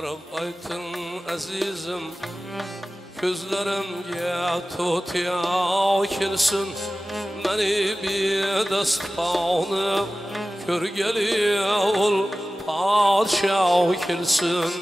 Varıp aytın əzizim Gözlərimə tut ya kilsin. Məni bir dəstanı Körgəli ol padşah kilsin.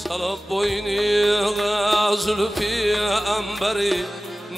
Salab boyniga zulfi əmbəri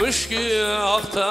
Müşki axta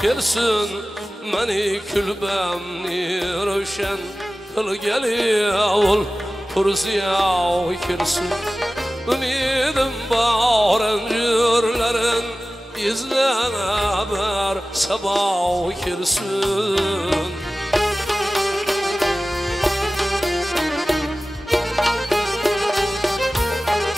kilsin. Məni külbəmni rövşən Kıl geliyor kursiya kirsin Ümidim bağır öncürlerin izlene ber sabah kirsin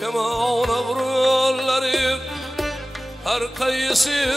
Kemana vururları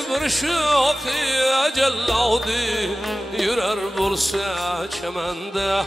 bir şokiye celladi Yürer bulsa çemende.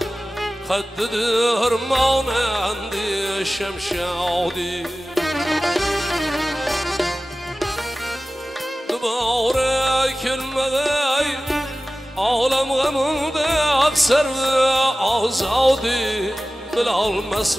Kaddidir manendi şemşadi Dubare kilmegay Ağlam gamında akser ve azadi. Bilalmez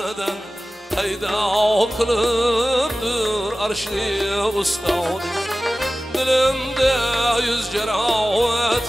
neden Peyda kılıptır arşni ustad Dilimde yüz ceravet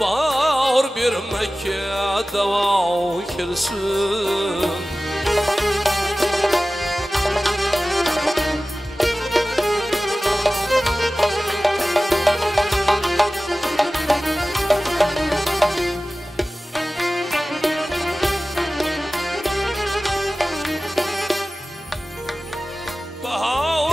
Bağır bir Mekke deva kirsin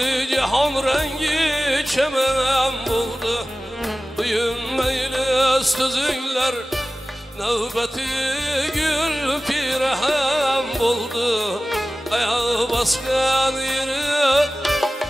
Geldi cihan rengi çemen buldu. Büyünmeyle sözünler Nöbeti gül pirhem buldu. Ayağı baskan yeri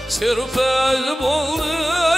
Sirfel buldu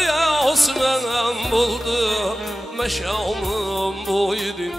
Ya Osman buldu. Meşamım buydu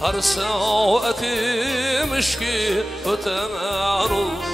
Her saatim ki öten oldu bu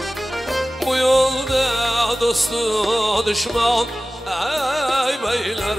yolda dostu düşman. Ey beyler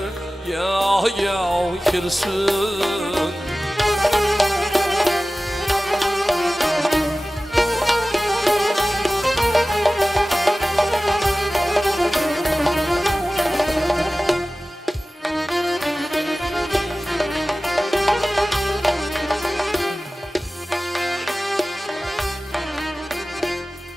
ya ya kirsin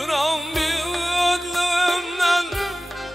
Bir ödlüğümden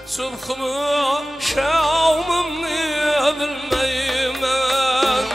Subkumu şavmım niye bilmeyim ben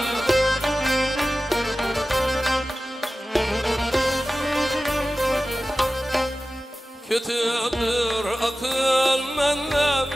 Kötüdür akıl menden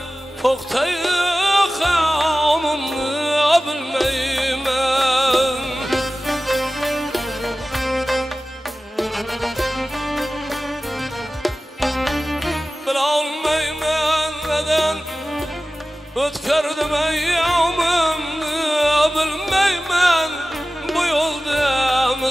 Poktayı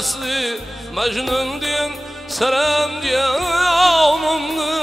yo'lda misli Majnundin saram diyomimni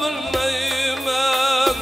Bilmayman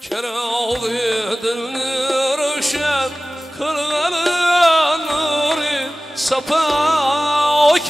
Çarog'i dilni ro'shan qilgani nuri sapa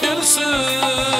kirsin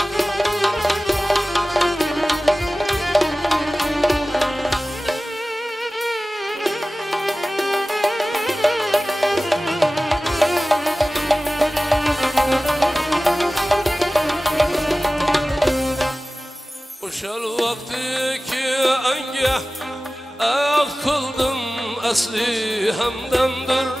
Ah kuldum aslı hamdandır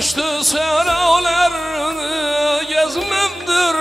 Daştı seralarını gezmemdir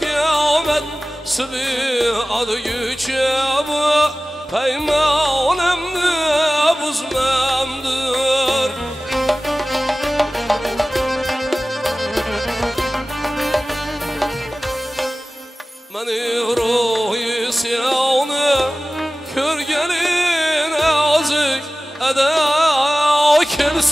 Kıyamet. Sıvı adı güçe bu Peymanemni buzmamdır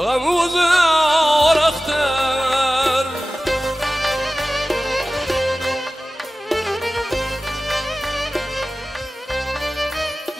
gamuzar aktar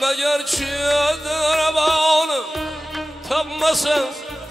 Meğer çiğdir bağlı tapmasın.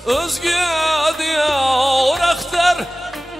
Özge diyar aktar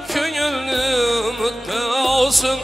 Könülnü mütte olsun.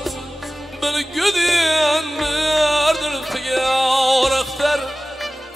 Bir güdüyen birdir aktar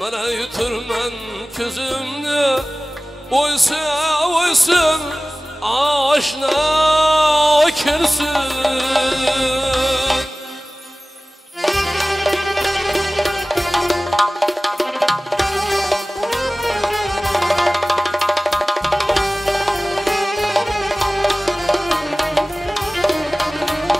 Bana yuturman közümnü Oysa oysun aşna kirsin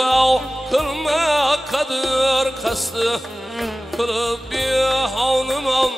Vefa kılma kadır kastı. Kılıp bir havnuman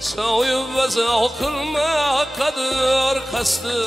Savuyup ve kılma kadır kastı.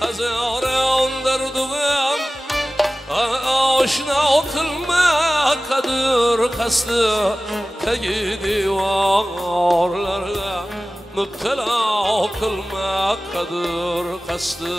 Hazara ondardığım Aşna kılma kadır kastı. Tegi divarlarga Müptela kılma kadır kastı.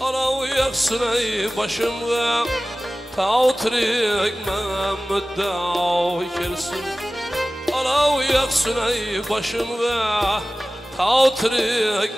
Alav yaksın ey başımga Tavtrik müddao kelsin Alav yaksın ey başımga Tavtrik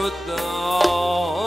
müddao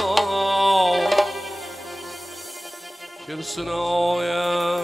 Kelsin o ya